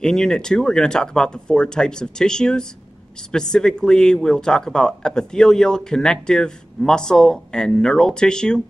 In Unit 2, we're going to talk about the four types of tissues. Specifically, we'll talk about epithelial, connective, muscle, and neural tissue.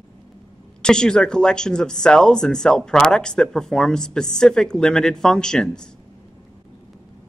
Tissues are collections of cells and cell products that perform specific limited functions.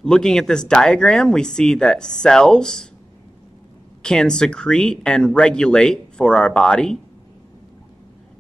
Looking at this diagram, we see that cells can secrete and regulate for our body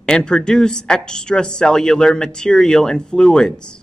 and produce extracellular material and fluids.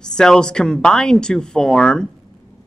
Cells combine to form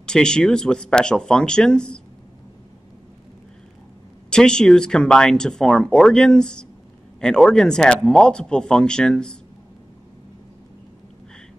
tissues with special functions. Tissues combine to form organs, and organs have multiple functions.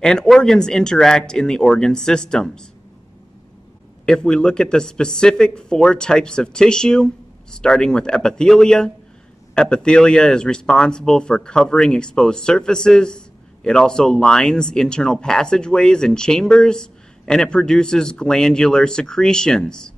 And organs interact in the organ systems. If we look at the specific four types of tissue, starting with epithelia, Epithelia is responsible for covering exposed surfaces. It also lines internal passageways and chambers, and it produces glandular secretions.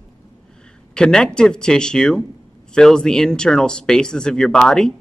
Connective tissue fills the internal spaces of your body.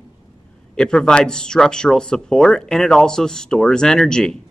It provides structural support, and it also stores energy.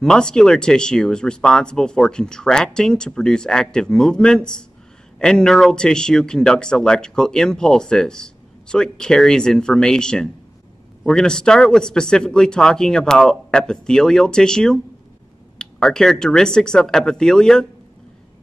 Muscular tissue is responsible for contracting to produce active movements, and neural tissue conducts electrical impulses so it carries information. We're going to start with specifically talking about epithelial tissue. Our characteristics of epithelia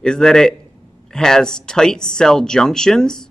is that it has tight cell junctions.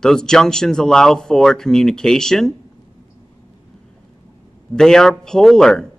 Those junctions allow for communication. They are polar.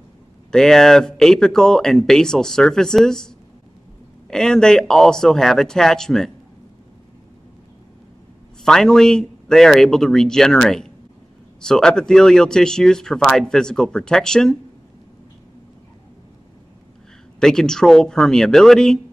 They have apical and basal surfaces, and they also have attachment. Finally, they are able to regenerate. So epithelial tissues provide physical protection. They control permeability.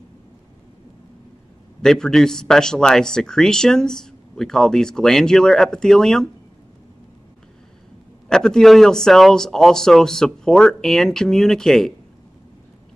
They produce specialized secretions. We call these glandular epithelium. Epithelial cells also support and communicate.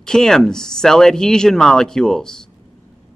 CAMs, cell adhesion molecules.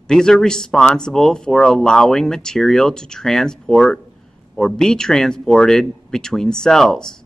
These are responsible for allowing material to transport or be transported between cells.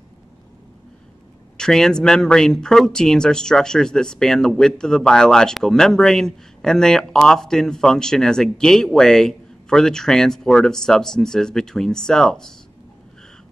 Transmembrane proteins are structures that span the width of the biological membrane, and they often function as a gateway for the transport of substances between cells.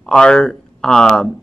Our um,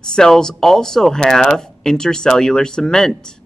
cells also have intercellular cement.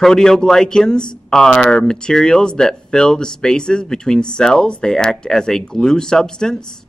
Proteoglycans are materials that fill the spaces between cells. They act as a glue substance.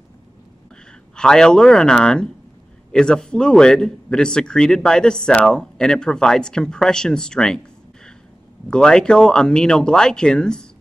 Hyaluronan is a fluid that is secreted by the cell and it provides compression strength. Glycosaminoglycans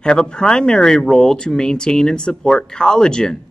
have a primary role to maintain and support collagen.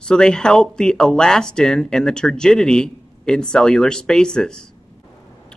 So they help the elastin and the turgidity in cellular spaces.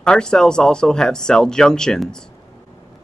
Our cells also have cell junctions.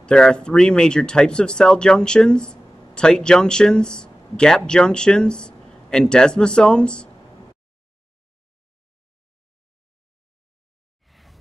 There are three major types of cell junctions, tight junctions, gap junctions, and desmosomes.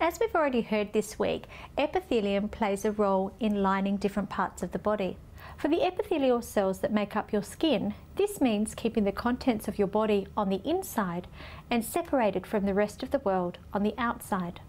As we've already heard this week, epithelium plays a role in lining different parts of the body. For the epithelial cells that make up your skin, this means keeping the contents of your body on the inside and separated from the rest of the world on the outside.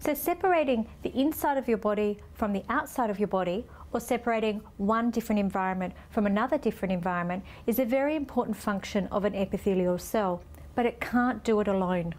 So separating the inside of your body from the outside of your body or separating one different environment from another different environment is a very important function of an epithelial cell, but it can't do it alone.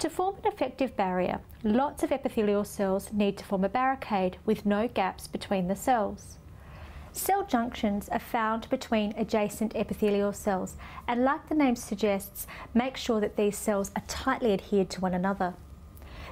To form an effective barrier, lots of epithelial cells need to form a barricade with no gaps between the cells. Cell junctions are found between adjacent epithelial cells and like the name suggests, make sure that these cells are tightly adhered to one another.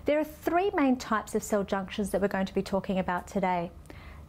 There are three main types of cell junctions that we're going to be talking about today.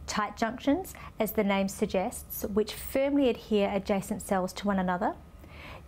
Tight junctions, as the name suggests, which firmly adhere adjacent cells to one another.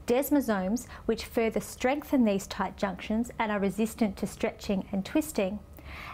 Desmosomes, which further strengthen these tight junctions and are resistant to stretching and twisting.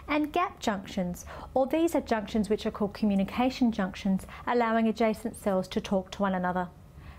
And gap junctions, or these are junctions which are called communication junctions, allowing adjacent cells to talk to one another.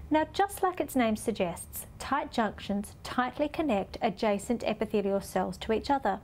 Now, just like its name suggests, tight junctions tightly connect adjacent epithelial cells to each other.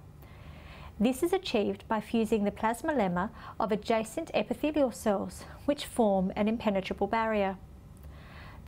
This is achieved by fusing the plasmalemma of adjacent epithelial cells, which form an impenetrable barrier.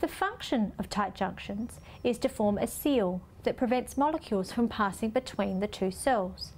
The function of tight junctions is to form a seal that prevents molecules from passing between the two cells.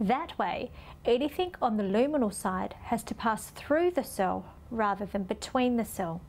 That way, anything on the luminal side has to pass through the cell rather than between the cell.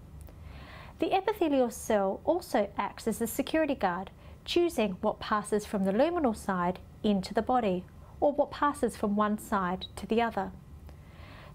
The epithelial cell also acts as a security guard, choosing what passes from the luminal side into the body, or what passes from one side to the other.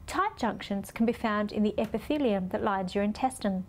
Tight junctions can be found in the epithelium that lines your intestine.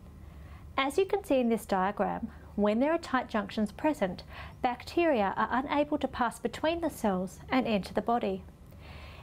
As you can see in this diagram, when there are tight junctions present, bacteria are unable to pass between the cells and enter the body.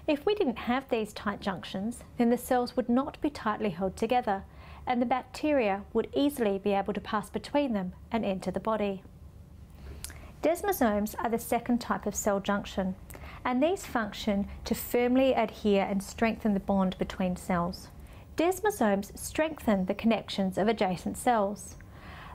If we didn't have these tight junctions, then the cells would not be tightly held together, and the bacteria would easily be able to pass between them and enter the body. Desmosomes are the second type of cell junction, and these function to firmly adhere and strengthen the bond between cells. Desmosomes strengthen the connections of adjacent cells.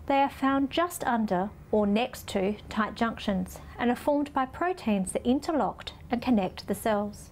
They are found just under or next to tight junctions and are formed by proteins that interlock and connect the cells.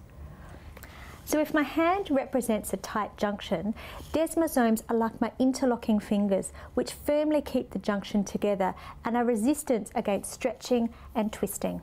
So if my hand represents a tight junction, desmosomes are like my interlocking fingers, which firmly keep the junction together and are resistant against stretching and twisting.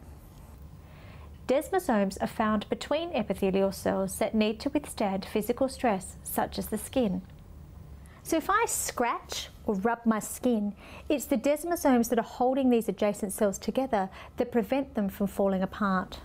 Desmosomes are found between epithelial cells that need to withstand physical stress, such as the skin. So if I scratch or rub my skin, it's the desmosomes that are holding these adjacent cells together that prevent them from falling apart.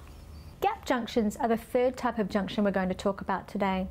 Gap junctions are the third type of junction we're going to talk about today.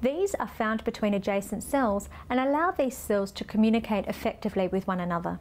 These are found between adjacent cells and allow these cells to communicate effectively with one another.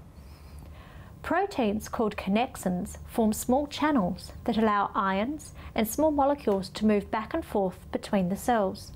Proteins called connexins form small channels that allow ions and small molecules to move back and forth between the cells.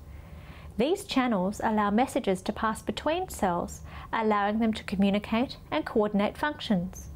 These channels allow messages to pass between cells, allowing them to communicate and coordinate functions,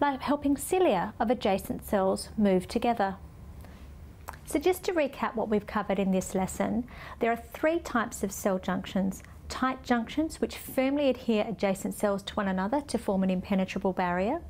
like helping cilia of adjacent cells move together. So just to recap what we've covered in this lesson, there are three types of cell junctions. Tight junctions, which firmly adhere adjacent cells to one another to form an impenetrable barrier.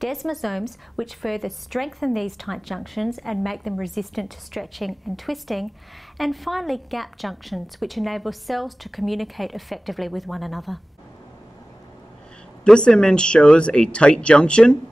Desmosomes, which further strengthen these tight junctions and make them resistant to stretching and twisting. And finally, gap junctions, which enable cells to communicate effectively with one another. This image shows a tight junction.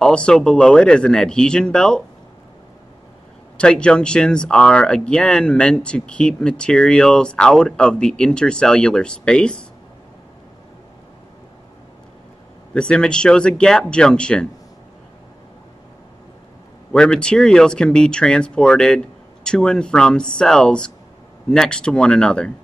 Also below it is an adhesion belt Tight junctions are again meant to keep materials out of the intercellular space. This image shows a gap junction where materials can be transported to and from cells next to one another.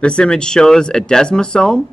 This image shows a desmosome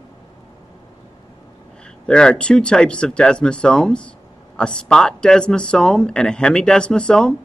there are two types of desmosomes, a spot desmosome and a hemidesmosome.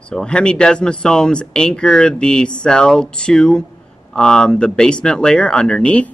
So hemidesmosomes anchor the cell to um, the basement layer underneath.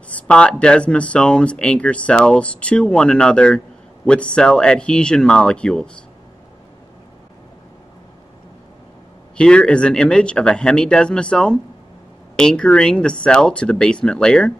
Spot desmosomes anchor cells to one another with cell adhesion molecules. Here is an image of a hemidesmosome anchoring the cell to the basement layer.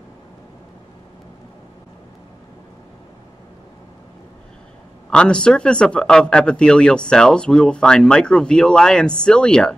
On the surface of, of epithelial cells, we will find microvilli and cilia.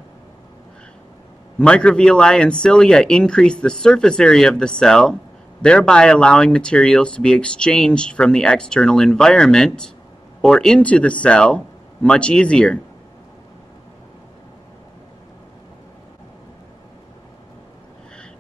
Microvilli and cilia increase the surface area of the cell, thereby allowing materials to be exchanged from the external environment or into the cell much easier.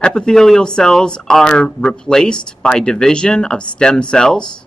Epithelial cells are replaced by division of stem cells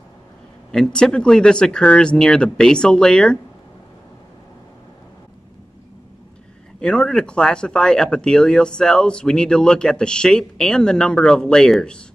and typically this occurs near the basal layer. In order to classify epithelial cells, we need to look at the shape and the number of layers.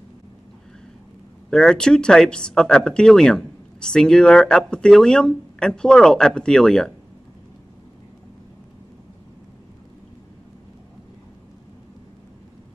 There are two types of epithelium, singular epithelium and plural epithelia.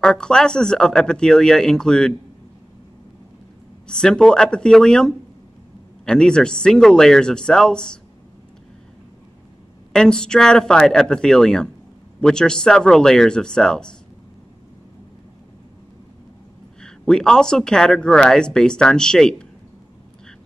Our classes of epithelia include simple epithelium, and these are single layers of cells, and stratified epithelium, which are several layers of cells. We also categorize based on shape.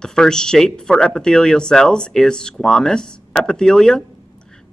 The first shape for epithelial cells is squamous epithelia.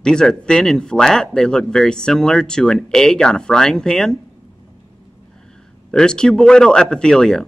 These are thin and flat. They look very similar to an egg on a frying pan. There's cuboidal epithelia,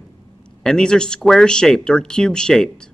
and these are square-shaped or cube-shaped.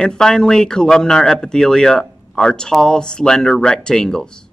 And finally, columnar epithelia are tall, slender rectangles.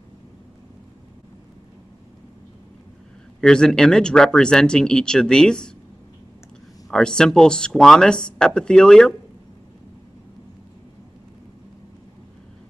Here's an image representing each of these. Our simple squamous epithelia,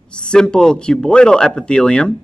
simple cuboidal epithelium,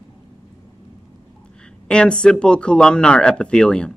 and simple columnar epithelium.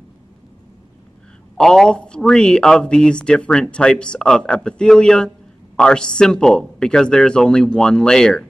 All three of these different types of epithelia are simple because there's only one layer.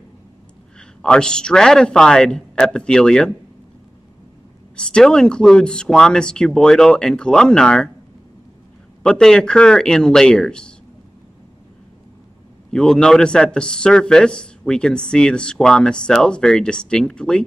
Our stratified epithelia still includes squamous, cuboidal, and columnar, but they occur in layers. You will notice at the surface, we can see the squamous cells very distinctly.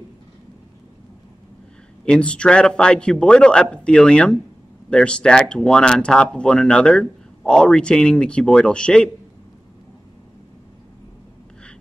In stratified cuboidal epithelium, they're stacked one on top of one another, all retaining the cuboidal shape.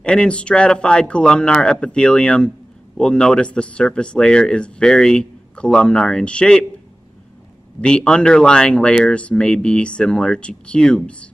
And in stratified columnar epithelium, we'll notice the surface layer is very columnar in shape. The underlying layers may be similar to cubes.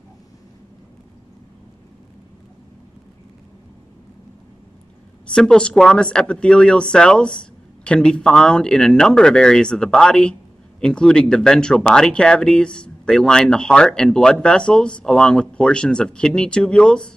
Simple squamous epithelial cells can be found in a number of areas of the body, including the ventral body cavities. They line the heart and blood vessels, along with portions of kidney tubules.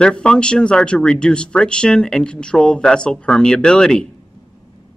Their functions are to reduce friction and control vessel permeability.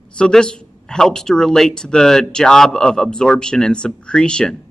So this helps to relate to the job of absorption and secretion.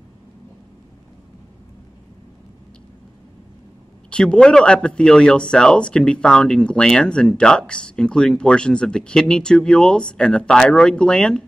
Cuboidal epithelial cells can be found in glands and ducts, including portions of the kidney tubules and the thyroid gland.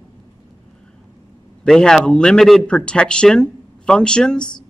They have limited protection functions.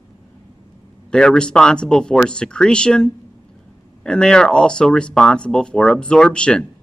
They are responsible for secretion, and they are also responsible for absorption.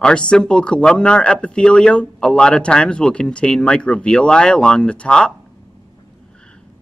Our simple columnar epithelial a lot of times will contain microvilli along the top.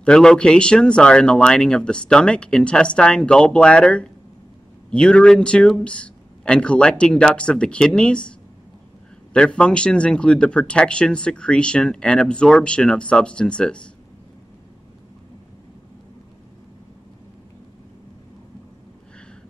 Their locations are in the lining of the stomach, intestine, gallbladder, uterine tubes, and collecting ducts of the kidneys. Their functions include the protection, secretion, and absorption of substances.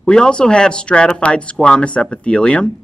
We also have stratified squamous epithelium.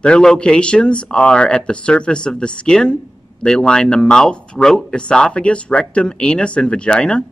Their locations are at the surface of the skin. They line the mouth, throat, esophagus, rectum, anus, and vagina.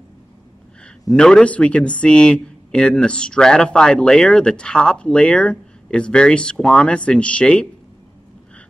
Notice we can see in the stratified layer, the top layer is very squamous in shape.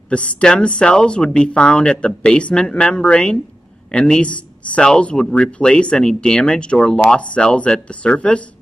The stem cells would be found at the basement membrane, and these cells would replace any damaged or lost cells at the surface.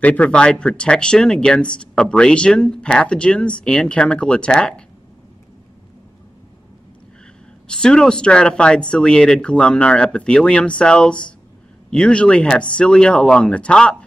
They provide protection against abrasion, pathogens, and chemical attack. Pseudostratified ciliated columnar epithelium cells usually have cilia along the top.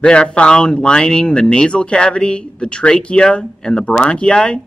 They are found lining the nasal cavity, the trachea, and the bronchi,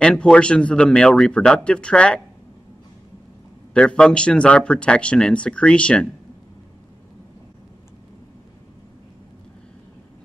and portions of the male reproductive tract. Their functions are protection and secretion.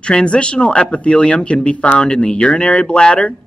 Transitional epithelium can be found in the urinary bladder.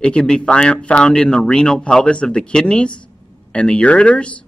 It can be found in the renal pelvis of the kidneys and the ureters.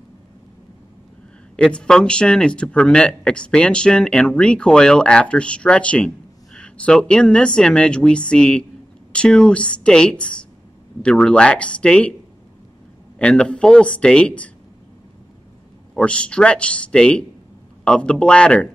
Its function is to permit expansion and recoil after stretching. So in this image, we see two states, the relaxed state and the full state or stretch state of the bladder.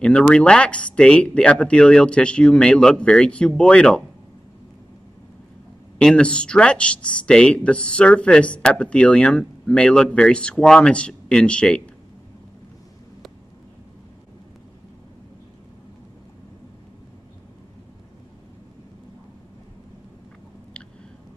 In the relaxed state, the epithelial tissue may look very cuboidal. In the stretched state, the surface epithelium may look very squamous in shape.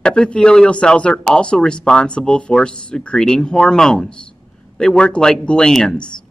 Epithelial cells are also responsible for secreting hormones. They work like glands.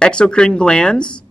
Exocrine glands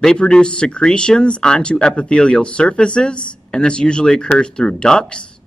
They produce secretions onto epithelial surfaces, and this usually occurs through ducts.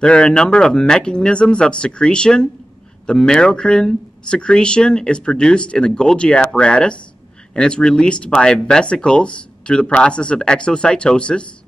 There are a number of mechanisms of secretion. The merocrine secretion is produced in the Golgi apparatus, and it's released by vesicles through the process of exocytosis.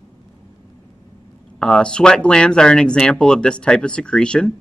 Uh, sweat glands are an example of this type of secretion.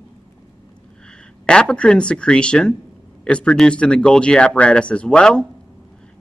Apocrine secretion is produced in the Golgi apparatus as well,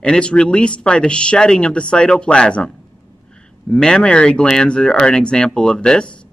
and it's released by the shedding of the cytoplasm. Mammary glands are an example of this.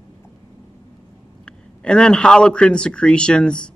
And then holocrine secretions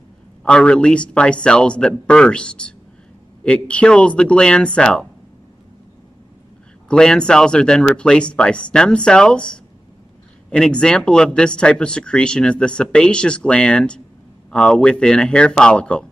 are released by cells that burst. It kills the gland cell. Gland cells are then replaced by stem cells. An example of this type of secretion is the sebaceous gland uh, within a hair follicle.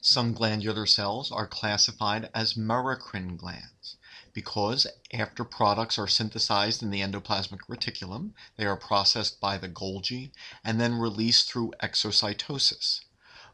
Some glandular cells are classified as merocrine glands because after products are synthesized in the endoplasmic reticulum, they are processed by the Golgi and then released through exocytosis.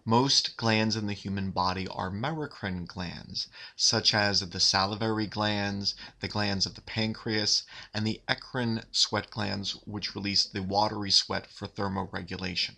Most glands in the human body are merocrine glands, such as the salivary glands, the glands of the pancreas, and the eccrine sweat glands, which release the watery sweat for thermoregulation.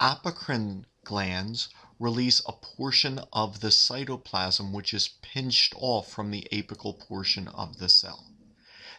Apocrine glands release a portion of the cytoplasm which is pinched off from the apical portion of the cell.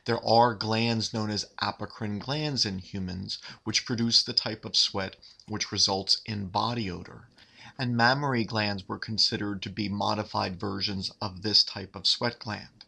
There are glands known as apocrine glands in humans which produce the type of sweat which results in body odor, and mammary glands were considered to be modified versions of this type of sweat gland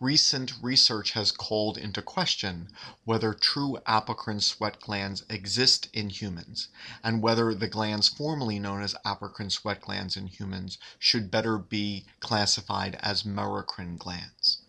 recent research has called into question whether true apocrine sweat glands exist in humans, and whether the glands formerly known as apocrine sweat glands in humans should better be classified as merocrine glands.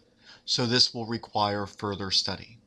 So this will require further study.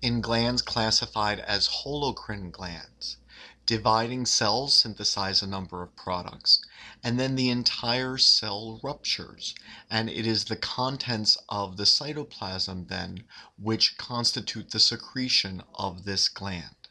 In glands classified as holocrine glands, dividing cells synthesize a number of products, and then the entire cell ruptures. And it is the contents of the cytoplasm then which constitute the secretion of this gland.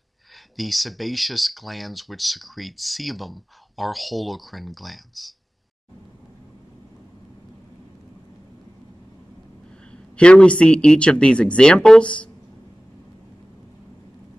The sebaceous glands which secrete sebum are holocrine glands. Here we see each of these examples.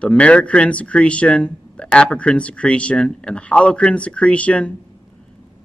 The merocrine secretion, the apocrine secretion, and the holocrine secretion.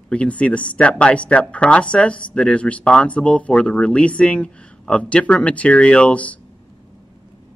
We can see the step-by-step -step process that is responsible for the releasing of different materials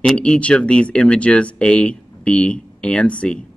in each of these images A, B, and C.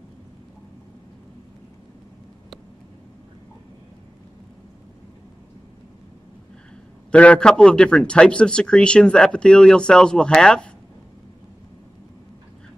There are a couple of different types of secretions that epithelial cells will have.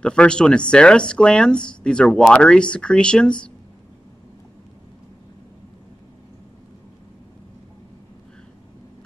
The first one is serous glands. These are watery secretions.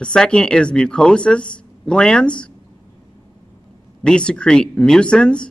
The second is mucosous glands. These secrete mucins.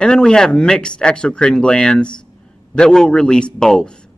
And then we have mixed exocrine glands that will release both.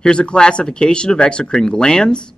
Here's a classification of exocrine glands.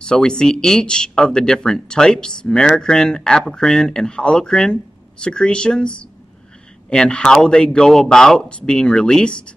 So we see each of the different types, merocrine, apocrine, and holocrine secretions, and how they go about being released.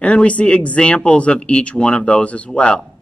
And then we see examples of each one of those as well.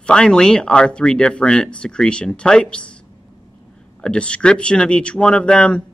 Finally, our three different secretion types, a description of each one of them,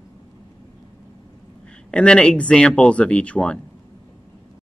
and then examples of each one.